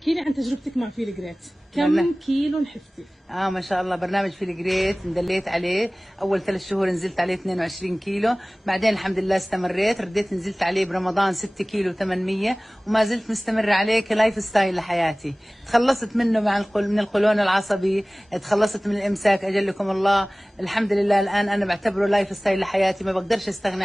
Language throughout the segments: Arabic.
احكي لي عن تجربتك مع Feel Great؟ كم. كيلو نحفتي؟ آه ما شاء الله برنامج Feel Great اندليت عليه. أول ثلاث شهور نزلت عليه 22 كيلو. بعدين الحمد لله استمريت. رديت نزلت عليه برمضان 6 كيلو 800 وما زلت مستمره عليه ك lifestyle لحياتي. تخلصت منه مع القل من القولون العصبي. تخلصت من الإمساك أجلكم الله. الحمد لله الآن أنا بعتبره lifestyle لحياتي. ما بقدرش أستغني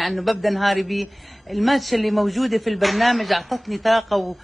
عنه ببدأ نهاري بيه. الماتشا اللي موجودة في البرنامج أعطتني طاقة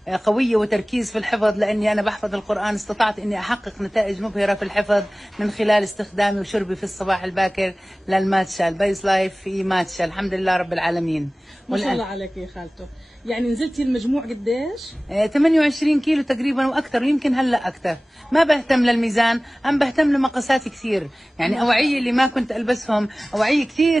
قوية وتركيز في الحفظ لأني أنا بحفظ القرآن. استطعت إني أحقق نتائج مبهرة في الحفظ من خلال استخدامي وشربي في الصباح الباكر للماتشا ال Bios Life في ماتشا الحمد لله رب العالمين. ما شاء الله عليك يا خالته يعني نزلتي المجموع قديش؟ آه، 28 كيلو تقريبا وأكثر يمكن هلأ أكثر. ما بهتم للميزان أم بهتم لمقاساتي كثير. يعني أوعية اللي ما كنت ألبسهم أوعية كثير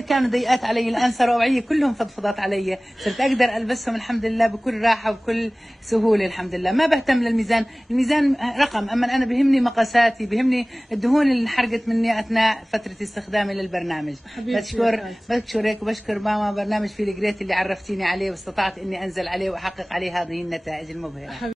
كانوا ضيقات علي الان صاروا اوعيه كلهم فضفضات علي. صرت أقدر ألبسهم الحمد لله بكل راحة وبكل سهولة الحمد لله. ما بهتم للميزان. الميزان رقم أما أنا بهمني مقاساتي بهمني الدهون اللي انحرقت مني أثناء فترة استخدامي للبرنامج. بشكر. بشكرك وبشكر ماما برنامج فيل جريت اللي عرفتيني عليه واستطعت إني أنزل عليه وأحقق عليه هذه النتائج المبهرة.